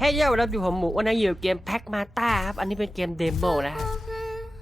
เฮ้ยเย้รับดูผมหมูวันนี้อยู่เกมแพ็กมาตาครับ อันนี้เป็นเกมเดโมนะ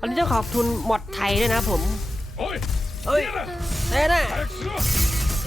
วันนี้ต้องขอบคุนหมดไทยด้วยนะผมเฮ้ยเฮ้ยนะ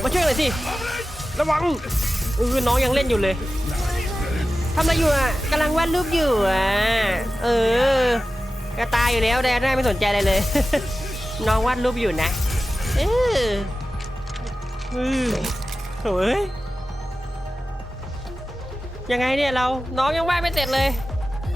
มาช่วยหน่อยสิ ระวังเออน้องยังเล่นอยู่เลยทำอะไรอยู่อะกำลังวาดรูปอยู่อะ เออกระตายอยู่แล้วแดน่ไม่สนใจอะไรเลย น้องวาดรูปอยู่นะ เออเออโอ้ย ยังไงเนี่ยเรา น้องยังวาดไม่เสร็จเลย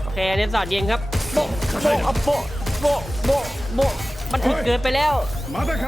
โอเคเรียนสอนเย็นครับ โบะโบะเอาโบะโบะโบะโบะมันถึงเกินไปแล้ว まだか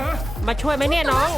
มาช่วยไหมเนี่ยน้อง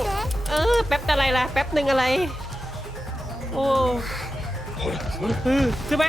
เออ แป๊บอะไรล่ะ แป๊บหนึ่งอะไร โอ้เออขึ้นไหม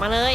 มาเลย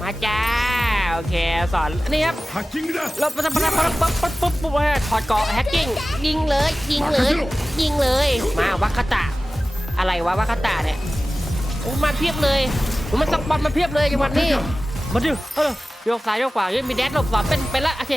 มาจ้า โอเค สอน นี่ครับ ハッキングだ เราปั๊บปั๊บปั๊บปั๊บปั๊บปั๊บปั๊บถอดเกาะแฮกกิ้ง ยิงเลย ยิงเลย ยิงเลย มาวัคคตะ อะไรวะวัคคตะเนี่ยโอ้มาเพียบเลยโอ้มันสปอนมาเพียบเลยจังหวัดนี้มาดูเออโยกซ้ายโยกขวาเฮ้ยมีแดดหลบสอนเป็นเป็นละโอเค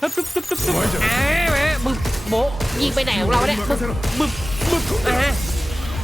ฮึบฮึบฮึบฮึบฮึบอ่ามาบึ้บโบะยิงไปไหนของเราเนี่ยบึ้บบึ้บบึ้บอ่า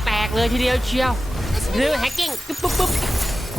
แตกเลยทีเดียวเชียวเรื่องแฮกกิ้งปึ๊บปึ๊บปึ๊บ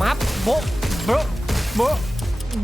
มาโบะโบะโบะ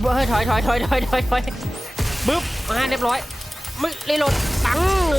โบะเฮ้ยถอยถอยถอยถอยถอยถอยบึ้บอ่าเรียบร้อยมึงรีโหลดปังเอ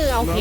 อโอเค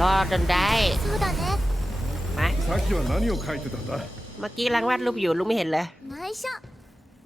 รอดจนได้ そうだね มา さっきは何を書いてたんだ เมื่อกี้กำลังวาดรูปอยู่ลุงไม่เห็นเลย 内緒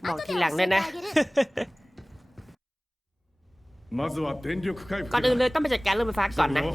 บอกทีหลังด้วยนะ まずは電力回復 ก่อนอื่นเลยต้องไปจัดการเรื่องไฟฟ้าก่อนนะ それを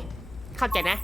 เข้าใจนะ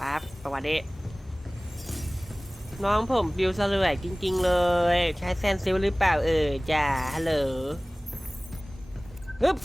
ปั๊บประวัตินี้น้องผมบิวสลวยจริง ๆ เลย ใช้แซนซิลหรือเปล่าเออจ้าฮัลโหล ฮึบ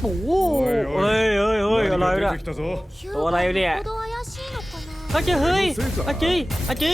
โอ้โหเฮ้ยเฮ้ยเฮ้ยอะไรเนี่ยตัวอะไรเนี่ยอาจีเฮ้ยอาจีอาจี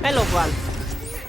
ให้หลบก่อน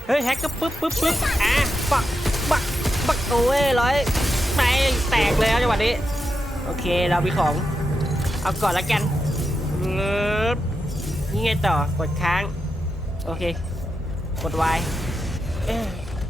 เฮ้ยแฮกก็ปึ๊บปึ๊บปึ๊บอะปักปักปักโอ้ยร้อยแตกแตกเลยครัจังหวะนี้โอเคเรามีของเอาก่อนละกันนี่ไงต่อกดค้างโอเคกดไวาย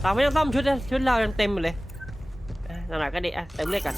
เราไม่ต้องซ่อมชุดนะชุดเรายังเต็มหมดเลย หน่อยก็ดีอะเติมเลือดก่อน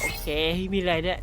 โอเคมีอะไรเนี่ย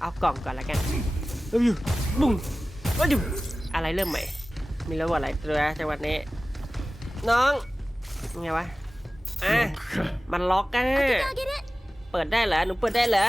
เอากล่องก่อนละกันเอาอยู่บุ้งเอาอยู่อะไรเริ่มใหม่ มีระบบอะไรตัวจังหวัดนี้ น้องไงวะอะมันล็อกกันเปิดได้เหรอหนูเปิดได้เหรอ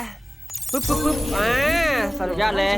ปึ๊บปึ๊บปึ๊บอ่าสนุกยอดเลย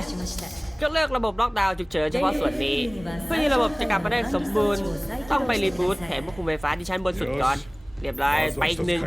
ก็เลิกระบบล็อกดาวน์ฉุกเฉินเฉพาะส่วนนี้ เพื่อที่ระบบจะกลับมาได้สมบูรณ์ ต้องไปรีบูตแผงควบคุมไฟฟ้าที่ชั้นบนสุดก่อน เรียบร้อยไปอีกหนึ่ง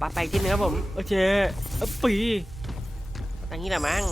ปาไปอีกที่หนึงครับผมโอเคเออปีอย่างนี้แหละมั้ง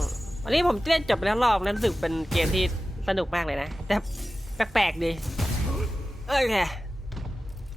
วันนี้ผมเล่นจบไปแล้วรอบนั้นรู้สึกเป็นเกมที่สนุกมากเลยนะ แต่แปลกๆดีโอเค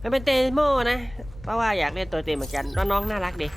มันเป็นเตโมนะเพราะว่าอยากเล่นตัวเต็มเหมือนกันน้องๆน่ารักดี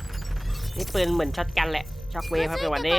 นี่ปืนเหมือนช็อตกันแหละช็อกเวฟครับในวันนี้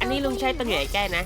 อันนี้ลุงใช้ตัวใหญ่ใกล้นะ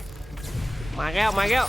มาแก้วมาแก้ว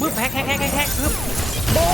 บึ้บแฮกแฮกแฮกแฮกแฮกปึ๊บโอ้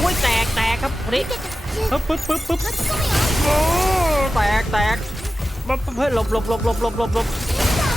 โหแตกแตกครับพอดีปึ๊บปึ๊บปึ๊บ แตกแตกมัเพื่อหลบหลบหลบหลบหลบหลบหลบ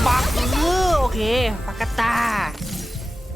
บักเออโอเคปากกาตา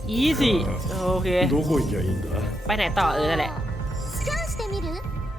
อีสิโอเคไปไหนต่อเออแหละ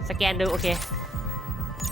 สแกนดูโอเค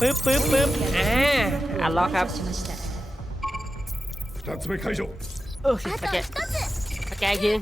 ปึ๊บปึ๊บปึ๊บอ่าอัลล็อกครับเออสแกนสแกนยิง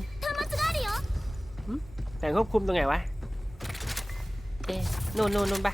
แต่ควบคุมตรงไหนวะเอ๊ะน่นโน่นน่นป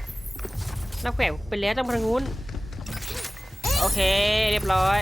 นักแผงไปแล้วต้องไปทางนู้นโอเคเรียบร้อย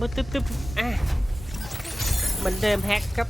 บึ๊บตึ๊บตึ๊บอะเหมือนเดิมแพ็คครับ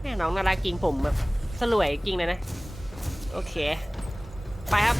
แม่น้องน่ารักจริงผมแบบสลวยจริงเลยนะ โอเค ไปครับ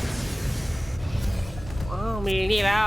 อ๋อมีนี่แล้ว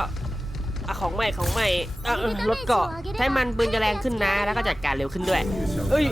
อะของใหม่ของใหม่เอ่อเออรถเกาะใช้มันปืนจะแรงขึ้นนะ แล้วก็จัดการเร็วขึ้นด้วย เอ้ย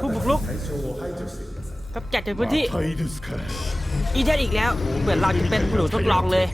ผู้บุกรุก กำจัดจนพื้นที่อีเดนอีกแล้ว เหมือนเราจะเป็นหนูทดลองเลย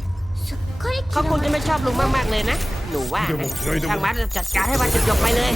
เขาคงจะไม่ชอบลุงมากมากเลยนะ หนูว่าทางมัดจัดการให้มันจบไปเลย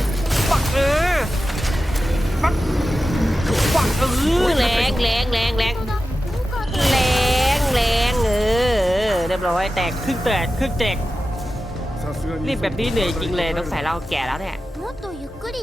ปักเออปักปักเออแรงแรงแรงแรงแรงแรงเออเรียบร้อยแตกครึ่งแตกครึ่งแตกรีบแบบนี้เหนื่อยจริงเลยต้องใส่เราแก่แล้วเนี่ย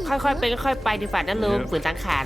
ค่อยๆเป็นค่อยไปดีกว่านะลุงฝืนตังขาน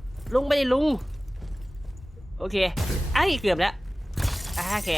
ลุงไปลุง โอเคไอ้เกือบแล้วอ่โอเค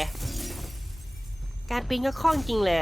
การปีนก็คล่องจริงเลย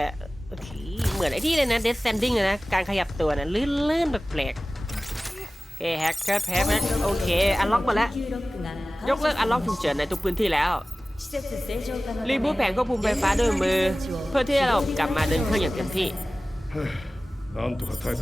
โอเค เหมือนไอ้ที่เลยนะเดสแซนดิ้งนะ การขยับตัวนะลื่นๆแปลกๆโอเคแฮกเกอร์แพ้แฮกโอเค อันล็อกมาแล้ว ยกเลิกอันล็อกฉุกเฉินในทุกพื้นที่แล้ว รีบูทแผงควบคุมไฟฟ้าด้วยมือ เพื่อที่เรากลับมาเดินเครื่องอย่างเต็มที่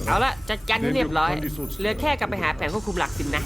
เอาละจัดการให้เรียบร้อยเหลือแค่กลับไปหาแผงควบคุมหลักสินนะ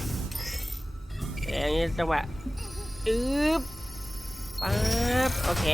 อย่างนี้จังหวะอึ๊บปั๊บโอเค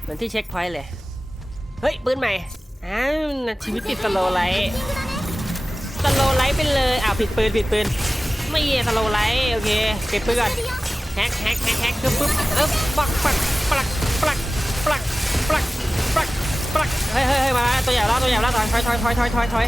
เหมือนที่เช็คพอยต์เลย เฮ้ย ปืนใหม่อ้าวชีวิตติดสโลไลท์สโลไลท์ไปเลยอ้าวผิดปืนผิดปืน ไม่เย่สโลไลท์โอเค เก็บปืนก่อนแฮกแฮกแฮกแฮกปึ๊บปึ๊บเอ๊บปักปักปักปักปักปักปักปักเฮ้ยเฮ้ยเฮ้ยมาตัวใหญ่แล้วตัวใหญ่แล้วถอยถอยถอยถอยถอยถอย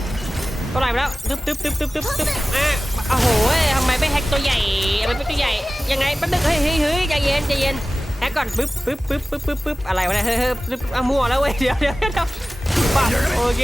ตัวไหนไปแล้วตึ๊บตึ๊บตึ๊บตึ๊บตึ๊บตึ๊บอะโอ้โหทำไมไม่แฮกตัวใหญ่ทำไมไม่ตัวใหญ่ ยังไงแป๊บนึงเฮ้ยเฮ้ยเฮ้ยใจเย็นใจเย็นแฮกก่อนปึ๊บปึ๊บปึ๊บปึ๊บปึ๊บปึ๊บอะไรวะเนี่ยเฮ้ยเฮ้ยปึ๊บอะมั่วแล้วเว้ยเดี๋ยวเดี๋ยวเดี๋ยวปักโอเค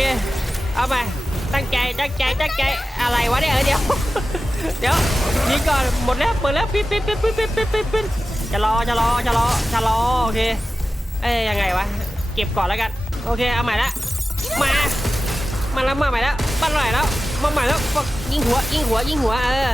เอาไปตั้งใจตั้งใจตั้งใจอะไรวะเนี่ยเออเดี๋ยวเดี๋ยวยิงก่อนหมดแล้วเปิดแล้วปิดปิดปิดปิดปิดปิดปิดปิดจะรอจะรอจะรอจะรอโอเคเอ้ยยังไงวะเก็บก่อนแล้วกันโอเคเอาใหม่ละมา มาแล้วมาใหม่แล้วมาใหม่แล้วมาใหม่แล้วยิงหัวยิงหัวยิงหัวเออ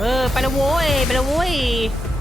เออไปแล้วโว้ยไปแล้วโว้ย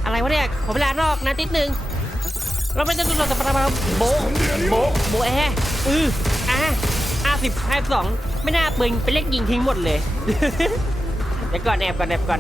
อะไรวะเนี่ยขอเวลานอกนะติดนึงเราไม่จะดูเราจะประมาโบโบโบแอร์อืออะอาสิบห้าสองไม่น่าปืนเป็นเลขยิงทิ้งหมดเลยเดี๋ยวก่อนแอบก่อนแอบก่อน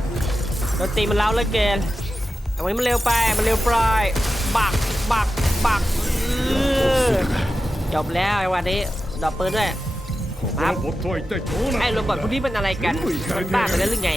โดนตีมันเล้าเลือเกินเอาไว้มันเร็วไปมันเร็วปลายบักบักบักจบแล้วไอ้วันนี้ดอกปืนด้วย ครับไอ้โรบอทพวกนี้มันอะไรกันมันบ้าไปแล้วหรือไง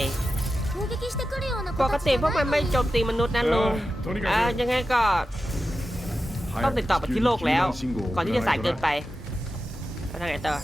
ปกติพวกมันไม่โจมตีมนุษย์นะลุงอ่ายังไงก็ ต้องติดต่อไปที่โลกแล้ว ก่อนที่จะสายเกินไปแล้ทางไหนต่อ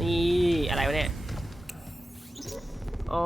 นี่อะไรวะเนี่ยโอ้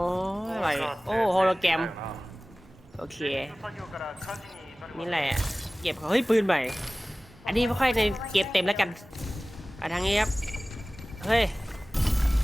อะไรโอ้โฮโลแกรมโอเคนี่แหละเก็บเฮ้ยปืนใหม่ อันนี้ไม่ค่อยในเก็บเต็มแล้วกันอะทางนี้ครับ เฮ้ย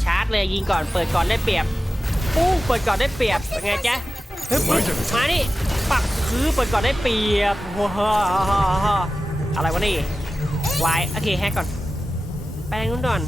ชาร์จเลยยิงก่อนเปิดก่อนได้เปรียบปู้เปิดก่อนได้เปรียบเป็นไงจ๊ะมานี่ปักคือเปิดก่อนได้เปรียบโอ้าหอะไรวะนี่วายโอเคแฮกก่อนแปทงนู้นก่อน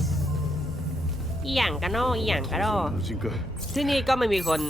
อีหยังกันนออีหยังกันนอที่นี่ก็ไม่มีคน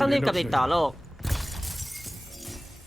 ต้องรีบกับติดต่อโลก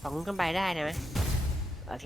สองกันไปได้ไหมโอเค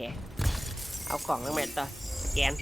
เอากล่องลงมาต่อแกน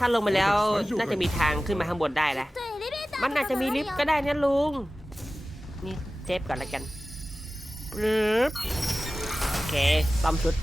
ถ้าลงมาแล้วน่าจะมีทางขึ้นมาข้างบนได้แหละมันอาจจะมีลิฟต์ก็ได้นะลุง นี่เซฟก่อนละกันโอเคซ่อมชุด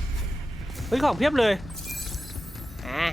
เฮ้ยของเพียบเลย อ่า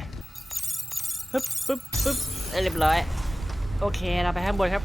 ฮึบฮึบฮึบเรียบร้อย โอเคเราไปข้างบนครับ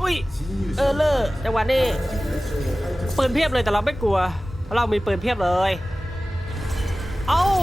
อุ้ย เออเลอร์จังหวะนี้ปืนเพียบเลยแต่เราไม่กลัว เพราะเรามีปืนเพียบเลย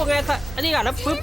ไงอันนี้ก่อนแล้วปึ๊บ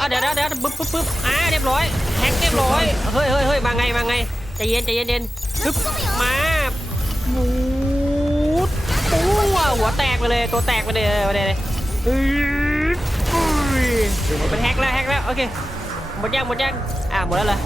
อะเดี๋ยวนะเดี๋ยวปึ๊บปึ๊บปึ๊บอ่าเรียบร้อยแฮกเรียบร้อยเฮ้ยเฮ้ยเฮ้ยมาไงมาไงใจเย็นใจเย็นเย็นปึ๊บมาหมูดตัวหัวแตกไปเลยตัวแตกไปเลยไปเลยเฮ้มันแฮกแล้วแฮกแล้วโอเคหมดยังหมดยังอ่าหมดแล้วเหรอ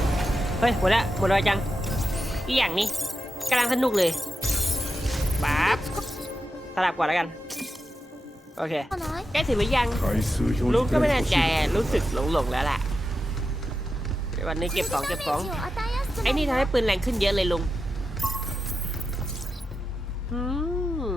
เฮ้ยหมดแล้วหมดแล้วจังอีอย่างนี้กำลังสนุกเลยปั๊บสลับก่อนแล้วกัน โอเค ない ใกล้ถึงหรือยัง 回数表 ลุง 示 ก็ไม่แน่ が ใจ 欲しい อะรู้สึกหลงหลงๆแล้วล่ะเดี๋ยววันนี้เก็บของเก็บของ ダメージを与えやすく ไอ้ なる นี่ทำให้ปืนแรงขึ้นเยอะเลยลุงอืม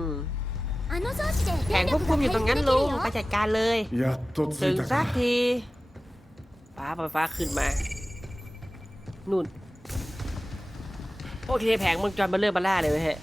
あの装置で แผงควบคุมอยู่ตรงนั้นลุงไปจัดการเลย やっと着 ถึ い ง た สั か กทีฟ้าไฟฟ้าขึ้นมา นู่น โอเคแผงมันจรมาเริ่มมาล่าเลยเว้ยเฮ้ย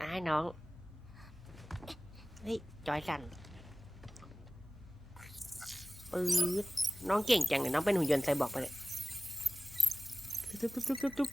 อ้ายน้อง เฮ้ย จอยสั่นปื๊ดน้องเก่งจังเลยน้องเป็นหุ่นยนต์ไซบอร์กไปะเลยตุ๊บตุ๊บตุ๊บตุ๊บตุ๊บ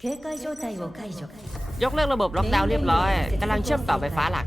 警戒状態を解除 ยกเลิกระบบล็อกดาวน์เรียบร้อยกำลังเชื่อมต่อไฟฟ้าหลัก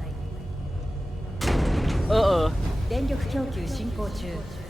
เออเออ 電力供給進行中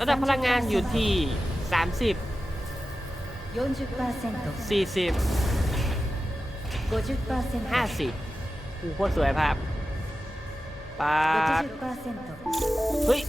ระดับพลังงานอยู่ที่ 30 40% 40 50% 50โอ้โหโคตรสวยภาพ ปาด 60% เฮ้ย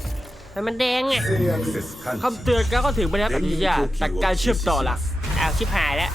ทำไมมันแดงอ่ะ 不正アクセス感知 คำเตือนการเข้าถึงบรรทัดอนุญาตจากการเชื่อมต่อหลักอ้าวชิบหายแล้ว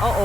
โอ้โอ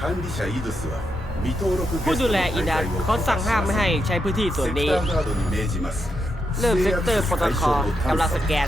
管理者イドスは未登録 ผู้ ゲスト ดู の แล 滞 อีดัน 在を เขาสั่งห้ามไม่ให้ใช้พื้นที่ส่วน セク นี้ ターガードに命じます เริ่มเซกเตอร์โปรโตคอลกำลังสแกน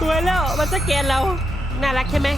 สวยแล้ว มันสแกนเรา น่ารักใช่ไหม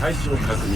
対象確認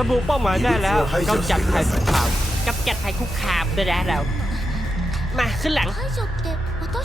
ระบุเป้าหมายได้แล้วกำจัดภัยคุกคามกำจัดภัยคุกคามด้วยนะเรา มาขึ้นหลัง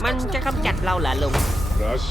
มันจะกำจัดเราเหรอลุง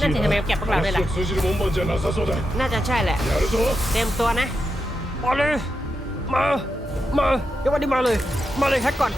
น่าจะจะไปกำจัดพวกเราด้ยล่ะน่าจะใช่แหละ เตรียมตัวนะมาเลยมา มาเดี๋ยววันนี้มาเลย มาเลยแฮกก่อน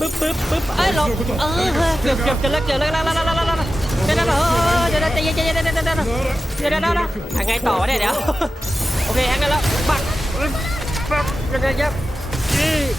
ปึ๊บปึ๊บปึ๊บเอ้ยลราเออเกือบเกือบจะเลิกเกือบเลิกแล้วแล้วแล้วแล้วแล้วเดี๋ยวเดี๋ยวเดี๋ยวเดี๋ยวเดี๋ยวเดี๋ยวเดี๋ยวเดี๋ยวเดี๋ยเดี๋ยเดี๋ยเดี๋ยวยังไงต่อวะเนี่ยเดี๋ยวโอเคแฮกกันแล้วปักปักยังไงยับ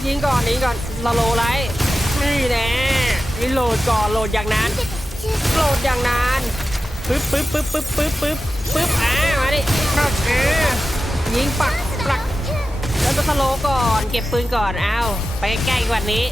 ยิงก่อนยิงก่อนลาโลไลท์นี่แน่ นี่โหลดก่อนโหลดอย่างนั้นโหลดอย่างนานปึ๊บปึ๊บปึ๊บปึ๊บปึ๊บปึ๊บปึ๊บอ่ามาดิปักอ่ายิงปักปักแล้วก็สโลก่อนเก็บปืนก่อนเอาไปใกล้กว่านี้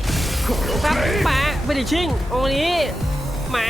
ปั๊บมาไม่ได้ชิงตรงนี้มา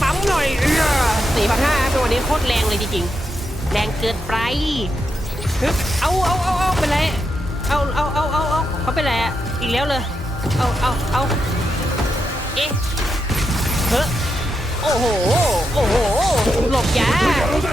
ปั๊มหน่อยเออสี่พันห้าตัวนี้โคตรแรงเลยจริงๆแรงเกินไปฮึบเอาเอาเอาเอาไปเลยเอาเอาเอาเอาเอาเขาไปแล้วอีกแล้วเลยเอาเอาเอา เอ๊ะเฮ้อโอ้โห โอ้โห หลบจ้า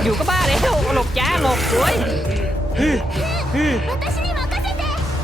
อยู่ก็บ้าแล้วหลบจ้า หลบโอ้ย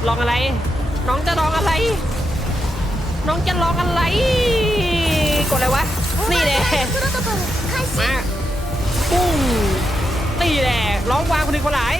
ลองอะไร น้องจะลองอะไร น้องจะลองอะไร กดอะไรวะ นี่แหละมาปุ้งตีแหละร้องวางคนหนึ่งคนหลาย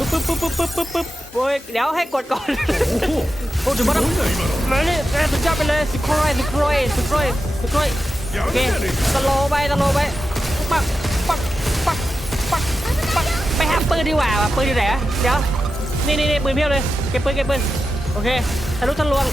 ปุ๊บปุ๊บปุ๊บปุ๊บปุ๊บปุ๊บปุ๊บโอ้ยเดี๋ยวให้กดก่อนโอ้ถึงมาแล้วมาเนี่ยแม่สุดยอดไปเลยสุดครอยสุดครอยสุดครอยสุดครอยโอเคสโลว์ไปสโลว์ไปปักปักปักปักปักไปหาปืนดีกว่าว่ะปืนอยู่ไหนเดี๋ยวนี่นี่นี่ปืนเพียบเลยเก็บปืนเก็บปืนโอเคทะลุทะลวง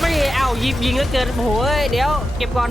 ไม่เอายิงยิงแล้วเกินโอ้โหเดี๋ยวเก็บก่อน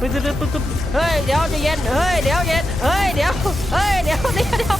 ปึ๊บปึ๊บปึ๊บปึ๊บเฮ้ยเดี๋ยวจะเย็นเฮ้ยเดี๋ยวเย็นเฮ้ยเดี๋ยวเฮ้ยเดี๋ยวเดี๋ยวเดี๋ยว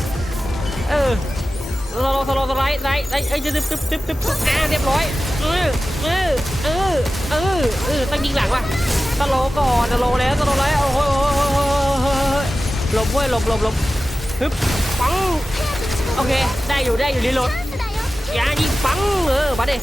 เออ สโลสโลสไลด์ไลด์ไลด์เอ้ยตึ๊บตึ๊บตึ๊บตึ๊บตึ๊บอ่าเรียบร้อยเออเออเออเออเออต้องยิงหลังว่ะสโลก่อนสโลแล้วสโลแล้วโอ้โหหลบเว้ยหลบหลบหลบฮึบปังโอเค ได้อยู่ได้อยู่รีโหลดอย่ายิงปังเออมาดิ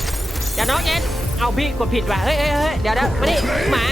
อย่าน้องเอ็นเอาพี่กดผิดว่ะเฮ้ยเฮ้ยเดี๋ยวเดี๋ยวมาดิมา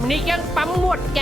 มันนี่ยังปั๊มหมดใจ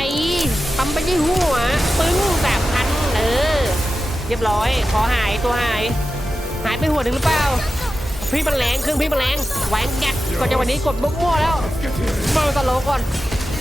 ปั๊มไปที่หัวปึ้งแบบพันเออ รียบร้อยขอหายตัวหาย หายไปหัวหนึ่งหรือเปล่า พี่มันแรงเครื่องพี่มันแรงแหวงแกะก่อนจะวันนี้กดบุกมั่วแล้วเบิร์สโลก่อน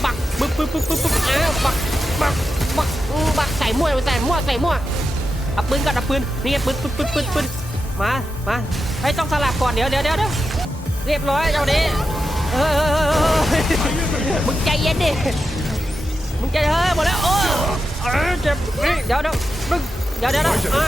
บักปึ๊บปึ๊บปึ๊บปึ๊บปึ๊บอ้าวบักบักบักอืมบักใส่มั่วใส่มั่วใส่มั่วเอาปืนก่อนเอาปืนนี่ไงปืนปืนปืนปืนปืนมามาให้ต้องสลับก่อนเดี๋ยวเดี๋ยวเดี๋ยวเดี๋ยวเรียบร้อยเจ้านี้เออมึงใจเย็นดิมึงใจเฮ้ยหมดแล้วโอ้เออเจ็บเดี๋ยวเดี๋ยวมึง เดี๋ยวเดี๋ยวะ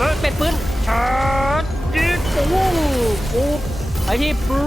มาเป็ดปืนชาร์จปูปูไอที่ปุ๊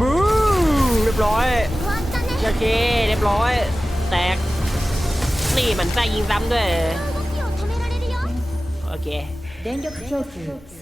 บูเรียบร้อยโอเคเรียบร้อย แตกนี่มันจะยิงซ้ำด้วยโอเค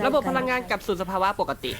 ระบบพลังงานกลับสู่สภาวะปกติ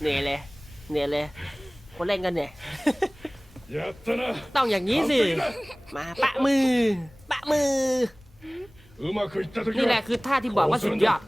เหนื่อยเลยเหนื่อยเลยคนเล่นกันเนี่ยต้องอย่างนี้สิ มาปะมือ มือ うまくいった時 นี่แหละ は คือท่าที่บอกว่าสุดยอด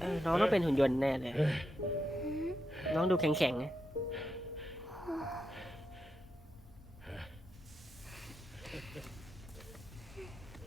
เออน้องต้องเป็นหุ่นยนต์แน่เลย น้องดูแข็งๆนะ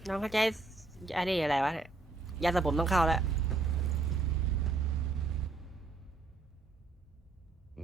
น้องเข้าใจอะไรอะไรวะเนี่ยยาสระผมต้องเข้าแล้ว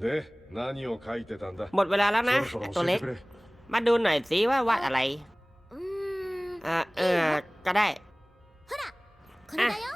で何を書いてたんだ หมดเวลาแล้วนะ そろそろ ตัว 教 เล็ え ก てくれ มาดูหน่อยสิว่าวาดอะไร うーん อ่เออก็ได้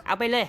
เอาไปเลย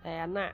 แต่อันน่ะ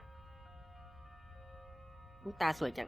นี่ตาสวยจัง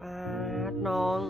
ปาน้อง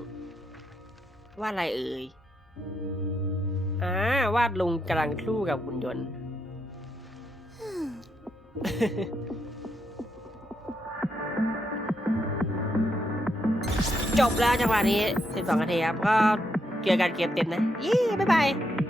วาดอะไรเอ่ยอ่าวาดลุงกำลังสู้กับหุ่นยนต์ จบแล้วจังหวะนี้ 12นาทีครับ ก็เจอกันเกมเต็มนะ เย้ บ๊ายบาย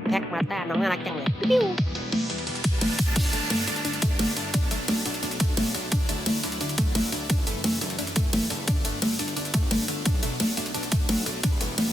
แพ็กมาต้าน้องน่ารักจังเลย ปิ้ว